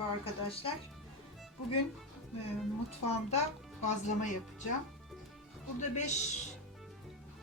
Merhaba arkadaşlar. Bugün e, mutfağımda bazlama yapacağım. Burada 5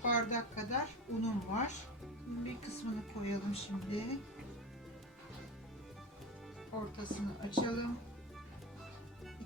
bardak kadar unum var. Bir kısmını koyalım şimdi. Ortasını açalım.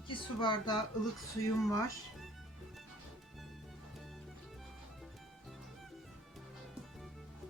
2 su bardağı ılık suyum var.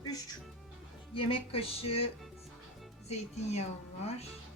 Üç yemek kaşığı zeytinyağım var.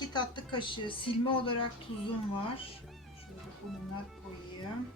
2 tatlı kaşığı silme olarak tuzum var. Şöyle ununa koyayım.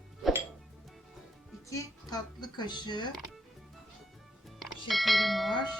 2 tatlı kaşığı şekerim var.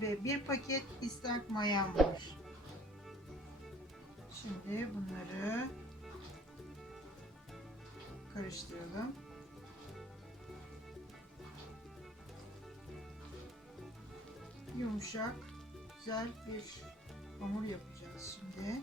Ve bir paket istak mayam var. Şimdi bunları karıştıralım. Yumuşak, güzel bir hamur şimdi. Şimdi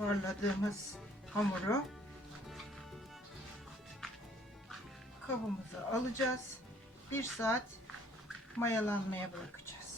toparladığımız hamuru kabımıza alacağız. Bir saat mayalanmaya bırakacağız.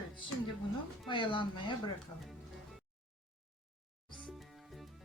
Evet şimdi bunu mayalanmaya bırakalım.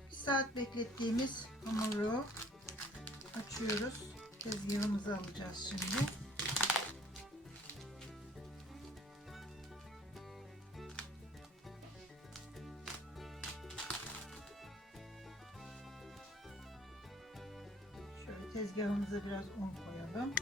Bir saat beklettiğimiz hamuru açıyoruz. Tezgahımıza alacağız şimdi. Şöyle tezgahımıza biraz un koyalım.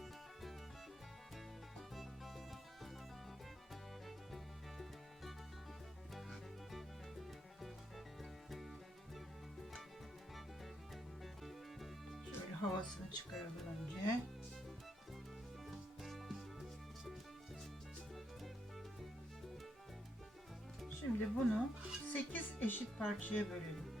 Şimdi bunu 8 eşit parçaya bölelim.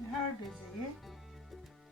Her bezeyi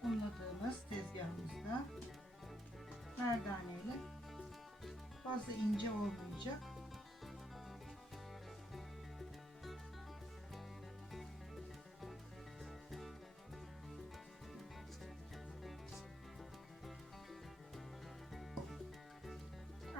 unladığımız tezgahımızda merdaneyle fazla ince olmayacak.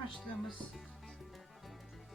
Açtığımız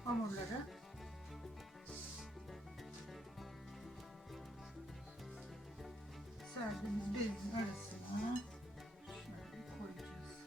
hamurları serdiğimiz bezin arasına şöyle koyacağız.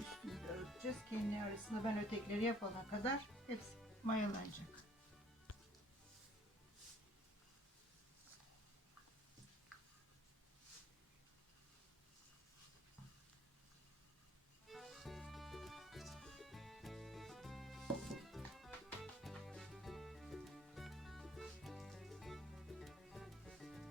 Üstünü de örteceğiz. Kendi arasında ben ötekileri yapana kadar hepsi mayalanacak.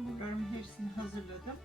Hamurlarımın hepsini hazırladım.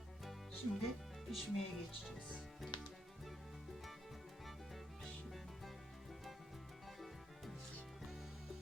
Şimdi pişmeye geçeceğiz.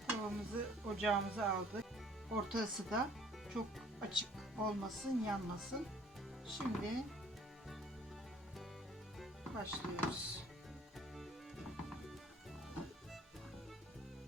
Tavamızı ocağımıza aldık. Orta ısıda çok açık olmasın, yanmasın. Şimdi başlıyoruz.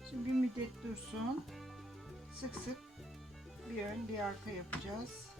Şimdi bir müddet dursun. Sık sık bir ön bir arka yapacağız.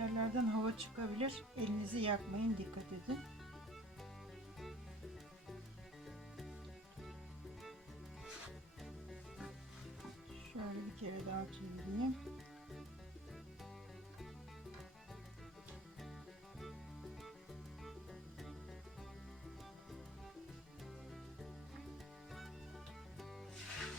Yerlerden hava çıkabilir. Elinizi yakmayın. Dikkat edin.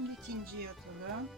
Şimdi ikinciyi atalım.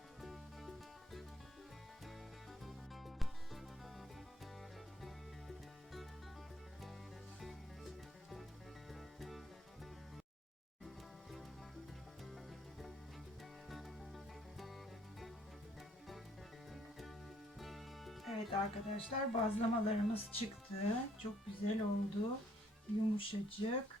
Evet arkadaşlar bazlamalarımız çıktı. Çok güzel oldu. Yumuşacık.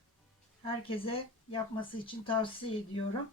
Herkese yapması için tavsiye ediyorum.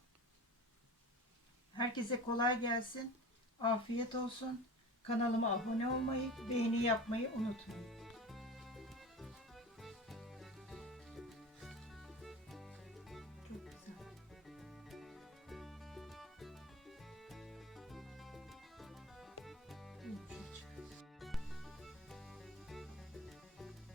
Herkese kolay gelsin. Afiyet olsun. Kanalıma abone olmayı, beğeni yapmayı unutmayın.